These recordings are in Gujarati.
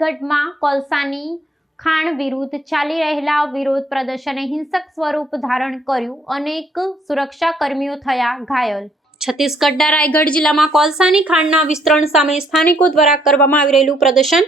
છત્તીસગઢમાં કોલસાની ખાણ વિરુદ્ધ ચાલી રહેલા વિરોધ પ્રદર્શને હિંસક સ્વરૂપ ધારણ કર્યું. અનેક સુરક્ષા કર્મીઓ થયા ઘાયલ. છત્તીસગઢના રાયગઢ જિલ્લામાં કોલસાની ખાણના વિસ્તરણ સામે સ્થાનિકો દ્વારા કરવામાં આવી રહેલું પ્રદર્શન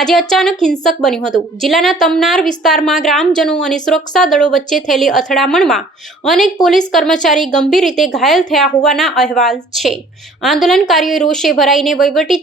આજે અચાનક હિંસક બન્યું હતું. જિલ્લાના તમનાર વિસ્તારમાં ગ્રામજનો અને સુરક્ષા દળો વચ્ચે થયેલી અથડામણમાં અનેક પોલીસ કર્મચારી ગંભીર રીતે ઘાયલ થયા હોવાના અહેવાલ છે. આંદોલનકારીઓએ રોષે ભરાઈને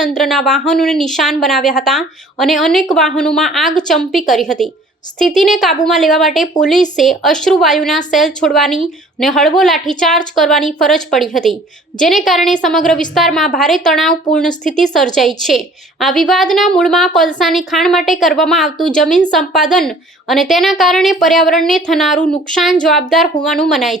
તંત્રના વાહનોને નિશાન બનાવ્યા હતા અને અનેક વાહનોમાં આગ ચંપી કરી હતી. સ્થિતિને કાબૂમાં લેવા માટે પોલીસે અશ્રુવાયુના સેલ છોડવાની અને હળવો લાઠીચાર્જ કરવાની ફરજ પડી હતી, જેને કારણે સમગ્ર વિસ્તારમાં ભારે તણાવપૂર્ણ સ્થિતિ સર્જાઈ છે. આ વિવાદના મૂળમાં કોલસાની ખાણ માટે કરવામાં આવતું જમીન સંપાદન અને તેના કારણે પર્યાવરણને થનારું નુકસાન જવાબદાર હોવાનું મનાય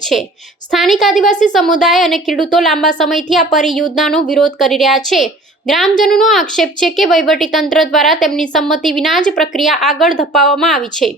છે. સ્થાનિક આદિવાસી સમુદાય અને ખેડૂતો લાંબા સમયથી આ પરિયોજનાનો વિરોધ કરી રહ્યા છે. ગ્રામજનોનો આક્ષેપ છે કે વહીવટીતંત્ર દ્વારા તેમની સંમતિ વિના જ પ્રક્રિયા આગળ ધપાવવામાં આવી છે.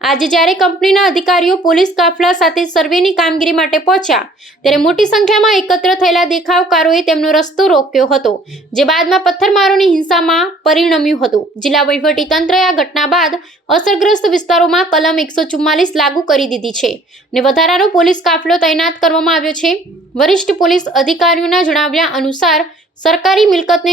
આજે જ્યારે કંપનીના અધિકારીઓ પોલીસ કાફલા સાથે સર્વેની કામગીરી માટે પહોંચ્યા, ત્યારે મોટી સંખ્યામાં એકત્ર થયેલા દેખાવકારોએ તેમનો રસ્તો રોક્યો હતો, જે બાદમાં પથ્થરમારોની હિંસામાં પરિણમ્યું હતું. જિલ્લા તંત્રએ આ ઘટના બાદ અસરગ્રસ્ત વિસ્તારોમાં કલમ એકસો ચુમ્માલીસ લાગુ કરી દીધી છે અને વધારાનો પોલીસ કાફલો તૈનાત કરવામાં આવ્યો છે. વરિષ્ઠ પોલીસ અધિકારીઓના જણાવ્યા અનુસાર સરકારી મિલકતને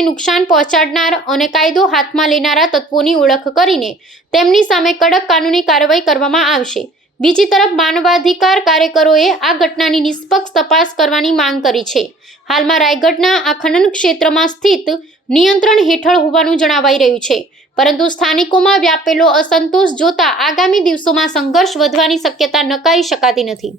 નુકસાન પહોંચાડનાર અને કાયદો હાથમાં લેનારા તત્વોની ઓળખ કરીને તેમની સામે કડક કાનૂની કાર્યવાહી કરવામાં આવશે. બીજી તરફ, માનવાધિકાર કાર્યકરોએ આ ઘટનાની નિષ્પક્ષ તપાસ કરવાની માંગ કરી છે. હાલમાં રાયગઢના આ ખનન ક્ષેત્રમાં સ્થિત નિયંત્રણ હેઠળ હોવાનું જણાવાઈ રહ્યું છે. પરંતુ સ્થાનિકોમાં વ્યાપેલો અસંતોષ જોતા આગામી દિવસોમાં સંઘર્ષ વધવાની શક્યતા નકારી શકાતી નથી.